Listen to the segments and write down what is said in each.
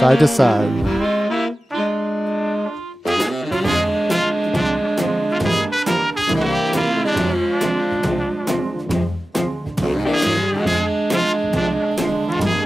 side to side.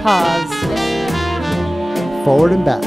Pause. Forward and back.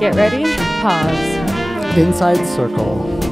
Get ready. Pause. Inside circle.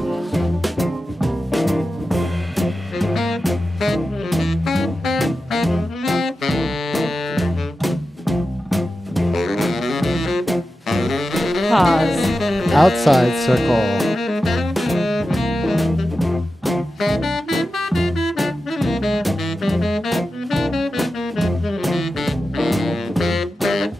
Pause. Outside circle.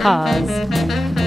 Pause.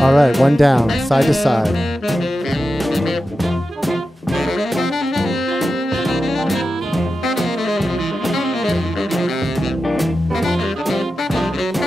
All right, one down, side to side.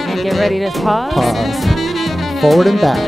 And get ready to pause. Pause. Forward and back.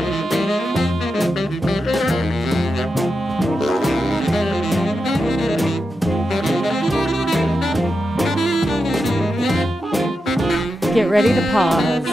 Get ready to pause.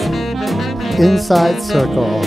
Inside circle.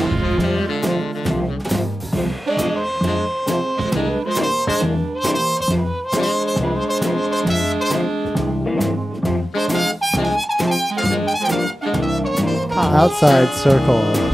Outside circle.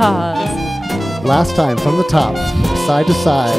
Pause. Last time from the top, side to side.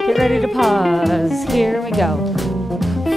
Get ready to pause. Here we go.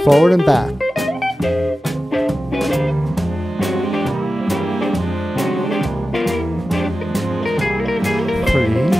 Forward and back. Three.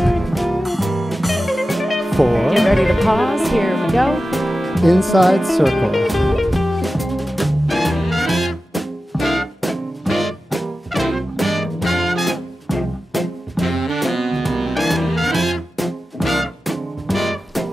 Four. Get ready to pause. Here we go. Inside Circle.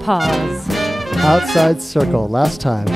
Pause. Outside circle, last time.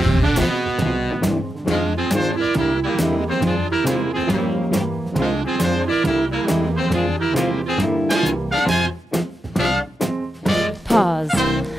Pause.